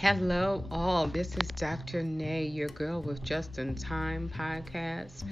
Hello, all. This is Dr. Nay, your girl with Just in Time podcast.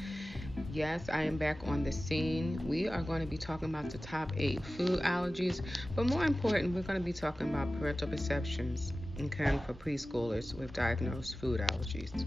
Yes, I am back on the scene. We are going to be talking about the top eight food allergies, but more important, we're going to be talking about parental perceptions and caring for preschoolers with diagnosed food allergies.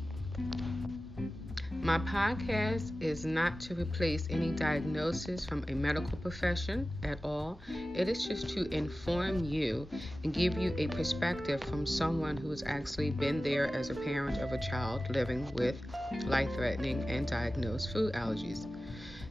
My podcast is not to replace any diagnosis from a medical profession at all. It is just to inform you and give you a perspective from someone who has actually been there as a parent of a child living with life threatening and diagnosed food allergies.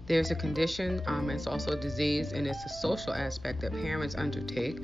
There's a condition, um, it's also a disease, and it's a social aspect that parents undertake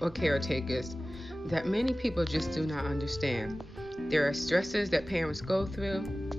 or caretakers that many people just do not understand. There are stresses that parents go through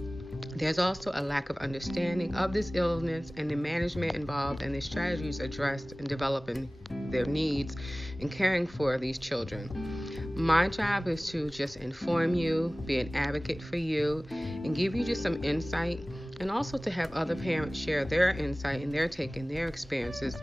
there's also a lack of understanding of this illness and the management involved and the strategies addressed in developing their needs and caring for these children. My job is to just inform you, be an advocate for you, and give you just some insight, and also to have other parents share their insight and their take and their experiences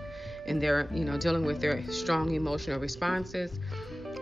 and their, you know, dealing with their strong emotional responses,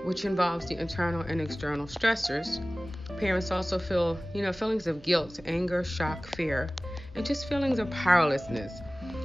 which involves the internal and external stressors Parents also feel, you know, feelings of guilt, anger, shock, fear, and just feelings of powerlessness.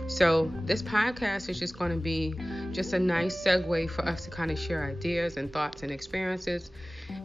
So, this podcast is just going to be just a nice segue for us to kind of share ideas and thoughts and experiences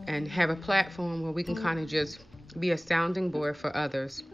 and have a platform where we can kind of just be a sounding board for others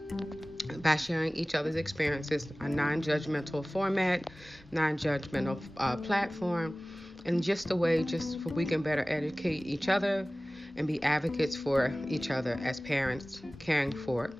by sharing each other's experiences, a non judgmental format, non judgmental uh, platform, and just a way just so we can better educate each other and be advocates for each other as parents caring for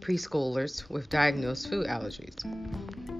preschoolers with diagnosed food allergies.